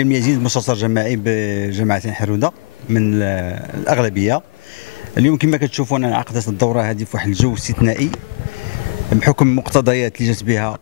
يزيد مستشار جماعي بجماعة حرودة من الأغلبية. اليوم كما كتشوفوا أنا عقدت الدورة هذه في واحد الجو استثنائي بحكم مقتضيات اللي جات بها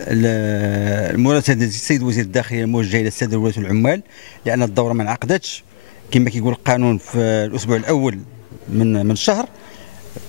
المراسله السيد وزير الداخليه الموجهة إلى السادة ولاة العمال لأن الدورة ما انعقدتش. كما كيقول القانون في الأسبوع الأول من من الشهر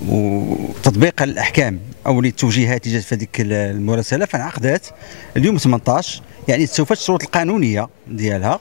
وتطبيق الأحكام أو التوجيهات اللي جات في هذيك المراسلة فانعقدت. اليوم 18 يعني استوفت الشروط القانونية ديالها.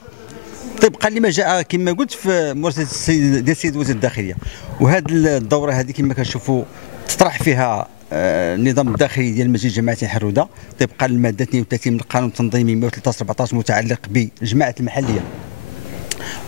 طبقا لما جاء كما قلت في مراسلة السيد ديال السيد وزير الداخلية. وهذه الدورة هذه كما كنشوفوا تطرح فيها آه، النظام الداخلي ديال المجلس الجماعي حرودة. طبقا للماده 32 من القانون التنظيمي 113 14 متعلق بالجماعه المحلية.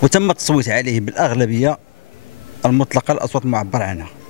وتم التصويت عليه بالأغلبية المطلقة الأصوات المعبر عنها.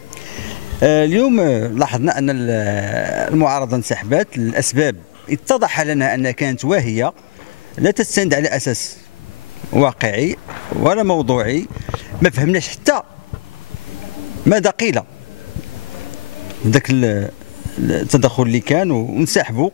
اليوم آه، لاحظنا أن المعارضة انسحبت. الأسباب اتضح لنا انها كانت واهية لا تستند على أساس واقعي ولا موضوعي. ما فهمناش حتى ماذا قيل. ذاك التدخل اللي كان وانسحبوا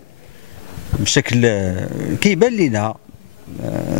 بشكل كيبان لنا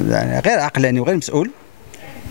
يعني غير عقلاني وغير مسؤول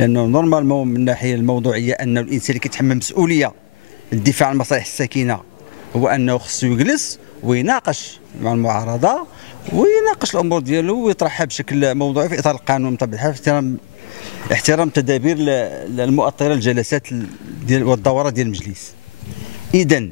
لأنه نورمالمون من الناحية الموضوعية انه الإنسان اللي كيتحمل مسؤولية الدفاع عن مصالح الساكنة هو أنه خصو يجلس ويناقش مع المعارضة ويناقش الأمور ديالو ويطرحها بشكل موضوعي في إطار القانون بطبيعة الحال احترام احترام تدابير المؤطره الجلسات ديال والدورات ديال المجلس. اذا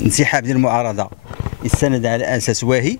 انسحاب ديال المعارضة يستند على أساس واهي.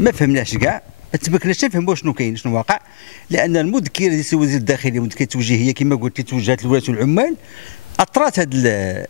ما فهمناش كاع ما تمكناش نفهموا شنو كاين شنو واقع. لأن المذكرة ديال وزير الداخلية المذكرة التوجيهية كما قلت توجهات لولاة العمال أطرات هذا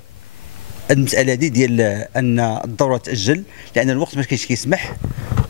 المسألة دي ديال أن الدورة تأجل لأن الوقت ما كاينش كيسمح.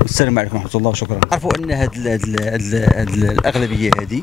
والسلام عليكم ورحمة الله وشكرا. عرفوا أن هاد الأغلبية هذه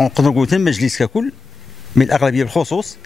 نقدر نقول المجلس ككل من الأغلبية بالخصوص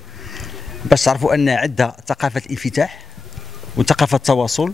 باش تعرفوا أن عندها ثقافه الانفتاح وثقافه التواصل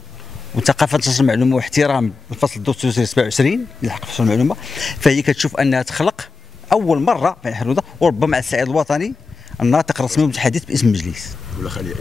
وثقافة نشر المعلومة واحترام الفصل الدستوري 27 لحق فصل المعلومة. فهي كتشوف أنها تخلق أول مرة في الحدود وربما على الصعيد الوطني الناطق الرسمي المتحدث باسم المجلس. ولا خليه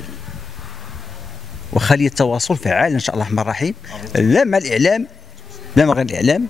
وخليه التواصل فعال إن شاء الله الرحمن الرحيم. لا مع الإعلام لا مع غير الإعلام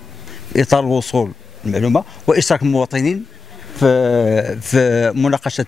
في إطار الوصول المعلومة وإشراك المواطنين في في مناقشة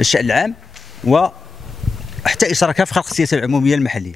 الشأن العام وحتى إشراكها في خلق السياسة العمومية المحلية.